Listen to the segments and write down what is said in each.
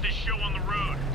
get this show on the road.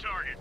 target.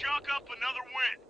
chalk up another win.